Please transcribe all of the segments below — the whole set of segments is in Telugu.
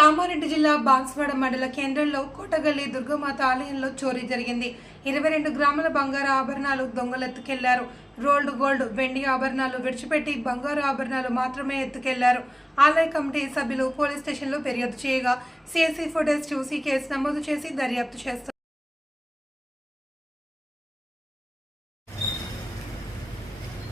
కామారెడ్డి జిల్లా బాన్స్వాడ మండల కేంద్రంలో కోటగల్లి దుర్గమాత ఆలయంలో చోరీ జరిగింది. ఇరవై రెండు గ్రాముల బంగారు ఆభరణాలు దొంగలు ఎత్తుకెళ్ళారు రోల్డ్ గోల్డ్ వెండి ఆభరణాలు విడిచిపెట్టి బంగారు ఆభరణాలు మాత్రమే ఎత్తుకెళ్ళారు. ఆలయ కమిటీ సభ్యులు పోలీస్ స్టేషన్లో ఫిర్యాదు చేయగా సిఎస్సి ఫుటేజ్ చూసి కేసు నమోదు చేసి దర్యాప్తు చేస్తారు.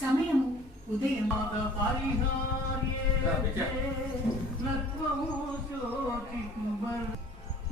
సమయము ఉదయం.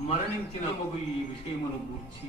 మరణించిన ఈ విషయమును గూర్చి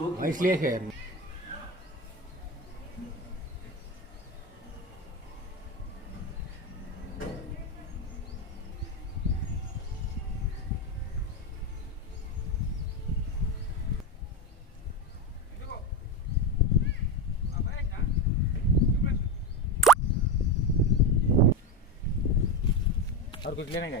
और कुछ लेने का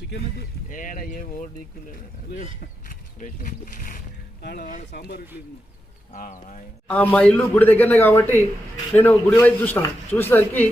చికెన్ ఏడ ఏ ఓడి దిక్కులేదు ఆడ ఆడ సాంబార్ ఇడ్లీ ఉంది. ఆ మా ఇల్లు గుడి దగ్గరనే కాబట్టి నేను గుడి వైపు చూసిన చూసేసరికి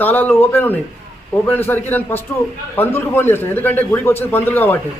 తాళాలు ఓపెన్ ఉన్నాయి ఓపెన్ అయ్యేసరికి నేను ఫస్ట్ పంతులకు ఫోన్ చేస్తాను ఎందుకంటే గుడికి వచ్చేది పంతులు కాబట్టి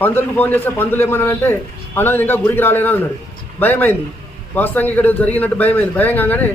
పంతులకు ఫోన్ చేస్తే పంతులు ఏమన్నాడంటే అన్న నేను ఇంకా గుడికి రాలేనా అన్నాడు భయమైంది వాస్తవంగా ఇక్కడ జరిగినట్టు భయమైంది భయం కాగానే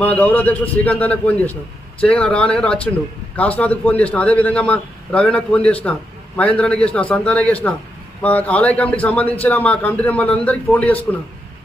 మా గౌరవ అధ్యక్షుడు శ్రీకాంత్ అనే ఫోన్ చేసిన. చేయగా రానగా రాచిండు. కాశీనాథ్కి ఫోన్ చేసిన. అదేవిధంగా మా రవీణకు ఫోన్ చేసిన. మహేంద్రకి చేసిన. సంతానకి చేసిన. మా ఆలయ కమిటీకి సంబంధించిన మా కమిటీ మెంబర్లందరికీ ఫోన్లు చేసుకున్నా.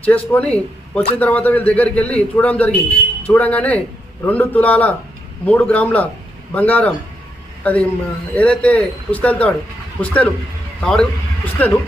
చేసుకొని వచ్చిన తర్వాత వీళ్ళ దగ్గరికి వెళ్ళి చూడడం జరిగింది. చూడంగానే రెండు తులాల మూడు గ్రాముల బంగారం. అది ఏదైతే పుస్తలు తాడు పుస్తలు తాడు పుస్తలు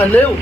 అది లేవు.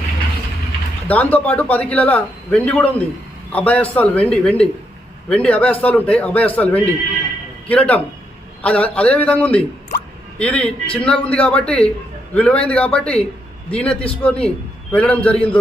దాంతోపాటు పది కిలోల వెండి కూడా ఉంది. అభయస్తాలు వెండి వెండి. వెండి అభయస్థాలు ఉంటాయి అభయస్థాలు వెండి. కిరటం. అది అదే విధంగా ఉంది. ఇది చిన్నగా ఉంది కాబట్టి విలువైంది కాబట్టి దీనే తీసుకొని వెళ్ళడం జరిగింది